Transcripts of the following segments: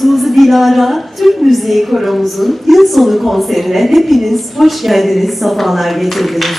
Suzi Dilara Türk Müziği Koromuzun yıl sonu konserine hepiniz hoş geldiniz, sefalar getirdiniz.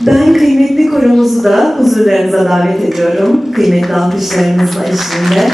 Ben kıymetli koromuzu da huzurlarınıza davet ediyorum. Kıymetli alkışlarınızla eşliğinde.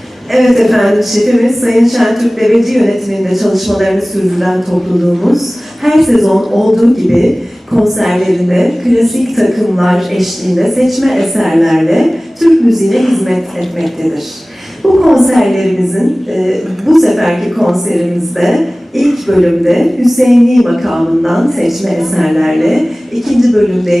Evet efendim, şefimiz Sayın Şentürk Deveci yönetiminde çalışmalarını sürdüren topluluğumuz her sezon olduğu gibi konserlerinde klasik takımlar eşliğinde seçme eserlerle Türk müziğine hizmet etmektedir. Bu konserlerimizin, e, bu seferki konserimizde ilk bölümde Hüseyinli makamından seçme eserlerle, ikinci bölümde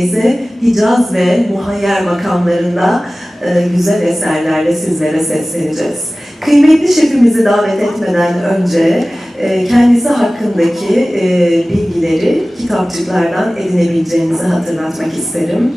ise Hicaz ve Muhayyer makamlarında e, güzel eserlerle sizlere sesleneceğiz. Kıymetli şefimizi davet etmeden önce e, kendisi hakkındaki e, bilgileri kitapçıklardan edinebileceğinizi hatırlatmak isterim.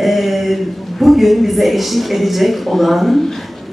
E, Bugün bize eşlik edecek olan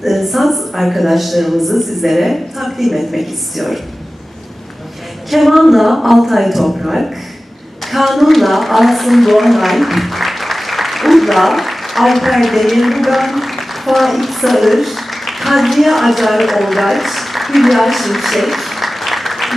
saz arkadaşlarımızı sizlere takdim etmek istiyorum. Kemanla Altay Toprak, Kanunla Asım Doğanay, Udla Alper Demirbugan, Faik Sağır, Kadriye Acar Olgaç, Hülya Şimşek,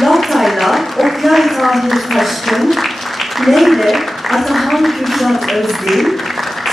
Latayla Okyay Tahir Taşkın, Leyle Atahan Kürşat Özdil,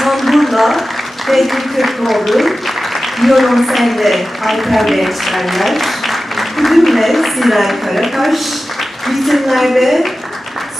Tamburla Bedri Kökoğlu, Violonselle Alper Beşlerler, Güdümle Sirel Karakaş, ritimlerde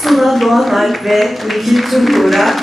Suna Doğanalp ve Ülkü Turgur'a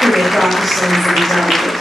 kuvvetli alkışlarınızı rica ediyorum.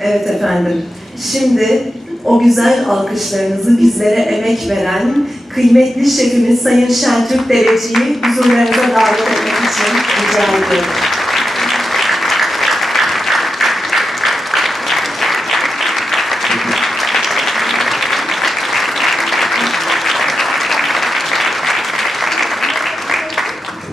Evet efendim. Şimdi o güzel alkışlarınızı bizlere emek veren kıymetli şefimiz Sayın Şentürk Dereci'yi huzurlarınıza davet etmek için rica ediyorum.